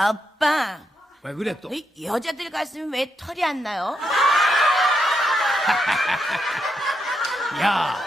아빠, 왜 그래 또? 이 여자들 가슴에 왜 털이 안 나요? 야,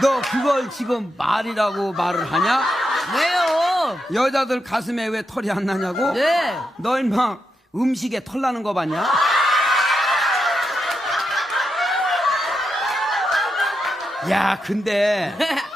너 그걸 지금 말이라고 말을 하냐? 왜요? 여자들 가슴에 왜 털이 안 나냐고? 네. 너 임마 음식에 털 나는 거 봤냐? 야, 근데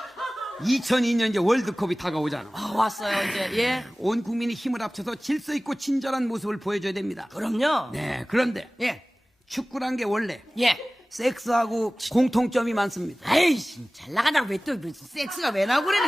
2002년 이제 월드컵이 다가오잖아. 아, 왔어요, 이제. 예. 온 국민이 힘을 합쳐서 질서 있고 친절한 모습을 보여줘야 됩니다. 그럼요. 네, 그런데 예. 축구란 게 원래 예. 섹스하고 공통점이 많습니다. 아이씨, 잘 나가다가 왜또 섹스가 왜 나오고 그래?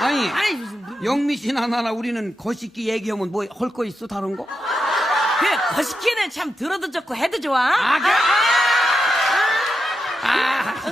아니, 아니, 무슨, 뭐, 영미 씨나 나나 우리는 거시기 얘기하면 뭐 할 거 있어 다른 거? 그래, 거시기는 참 들어도 좋고 해도 좋아. 아, 그- 아,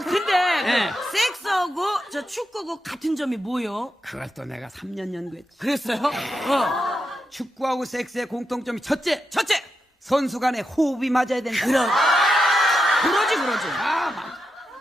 근데 예. 그 섹스하고 저 축구하고 같은 점이 뭐요? 그걸 또 내가 3년 연구했지. 그랬어요? 어. 축구하고 섹스의 공통점이 첫째, 첫째, 선수 간의 호흡이 맞아야 된다. 그러, 그러지, 그러지. 아, 맞아.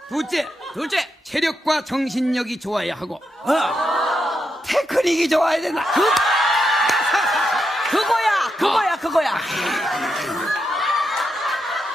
둘째, 둘째, 체력과 정신력이 좋아야 하고 어. 테크닉이 좋아야 된다. 그거야, 그거야, 그거야.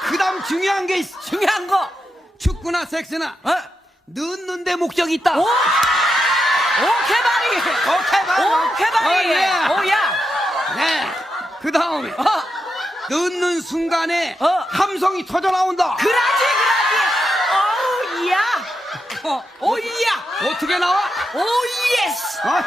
그다음 중요한 게 있어. 중요한 거. 축구나 섹스나 어? 넣는데 목적이 있다. 오! 오케바리! 오케바리! 오케바리! 어, 예. 오야! 네. 그 다음에 어! 넣는 순간에 어. 함성이 터져 나온다. 그라지, 그라지! 어우, 야! 어, 오이야! 어떻게 나와? 오, 예스! 어.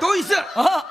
또 있어. 어,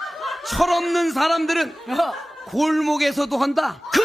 철없는 사람들은 어. 골목에서도 한다. 말대!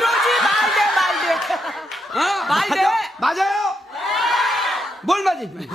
어? 맞아, 맞아요. 뭘 맞지?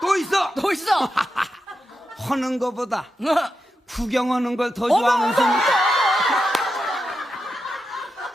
또 있어. 또 있어! 하는 거보다 어. 구경하는 걸 더 좋아하는. 어머!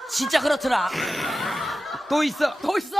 진짜 그렇더라. 또 있어. 또 있어?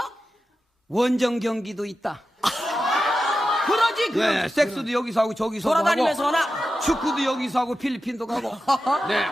원정 경기도 있다. 그러지. 네, 섹스도 여기서 하고 저기서 돌아다니면서 하고 하나? 축구도 여기서 하고 필리핀도 가고. 네.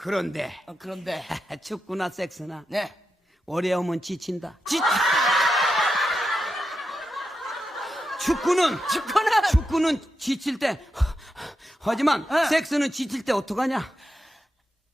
그런데 어, 그런데, 축구나 섹스나 네. 오래 하면 지친다. 지, 축구는 축구는 축구는 지칠 때 하지만 네. 섹스는 지칠 때 어떡하냐?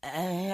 에이.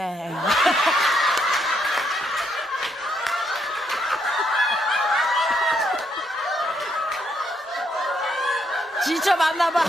진짜 맞나봐.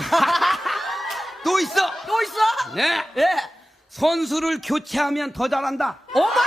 또 있어. 또 있어? 네. 예. 선수를 교체하면 더 잘한다. 오마나, 오마나,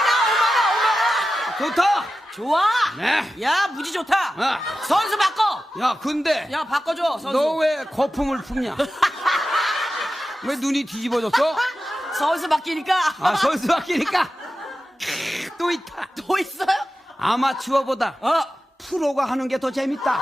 오마나. 좋다. 좋아. 네. 야, 무지 좋다. 어. 선수 바꿔. 야, 근데 야, 바꿔줘, 선수. 너 왜 거품을 품냐? 왜 눈이 뒤집어졌어? 선수 바뀌니까. 아, 선수 바뀌니까 또 있다. 또 있어요? 아마추어보다 어. 프로가 하는 게 더 재밌다.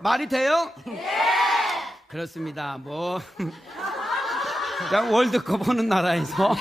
말이 돼요? 그렇습니다. 뭐 자, 월드컵 하는 나라에서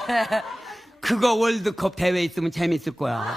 그거 월드컵 대회 있으면 재밌을 거야.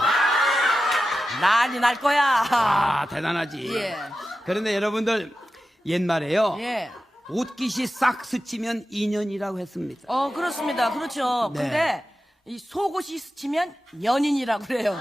난리 날 거야. 아, 대단하지. 예. 그런데 여러분들 옛말에요. 예. 옷깃이 싹 스치면 인연이라고 했습니다. 어, 그렇습니다. 그렇죠. 네. 근데 이 속옷이 스치면 연인이라고 그래요.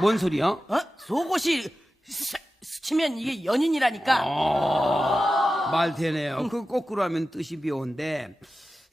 뭔 소리야? 어? 속옷이 스, 스치면 이게 연인이라니까. 어. 말 되네요. 그 거꾸로 하면 뜻이 비오는데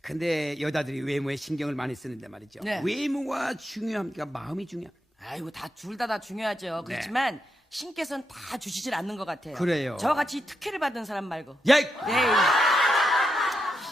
근데 여자들이 외모에 신경을 많이 쓰는데 말이죠. 네. 외모가 중요합니까? 마음이 중요합니까? 아이고 다 둘 다 다 중요하죠. 그렇지만 신께서는 다 주시질 않는 것 같아요. 네. 그래요. 저와 같이 특혜를 받은 사람 말고. 야, 에이,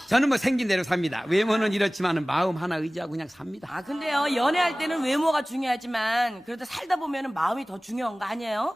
저는 뭐 생긴 대로 삽니다. 외모는 이렇지만은 마음 하나 의지하고 그냥 삽니다. 아 근데요 연애할 때는 외모가 중요하지만 그래도 살다 보면은 마음이 더 중요한 거 아니에요?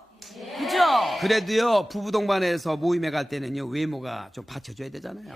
그죠? 그래도요 부부 동반해서 모임에 갈 때는요 외모가 좀 받쳐줘야 되잖아요.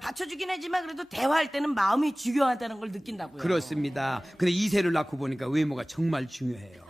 받쳐주긴 하지만 그래도 대화할 때는 마음이 중요하다는 걸 느낀다고요. 그렇습니다. 근데 이세를 낳고 보니까 외모가 정말 중요해요.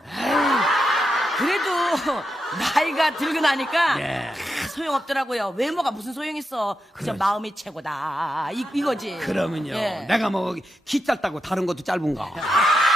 그래도 나이가 들고 나니까 네. 다 소용없더라고요. 외모가 무슨 소용 있어? 그저 마음이 최고다. 이, 이거지. 그러면요 예. 내가 뭐 키 짧다고 다른 것도 짧은가?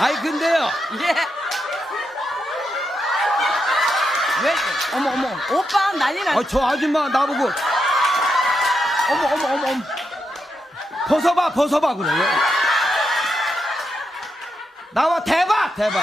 아이 근데요 예. 왜? 어머 어머 오빠 난리 나. 아, 저 아줌마 나보고 어머 어머 어머 어머. 벗어봐 벗어봐 그래요 나와 대박 대박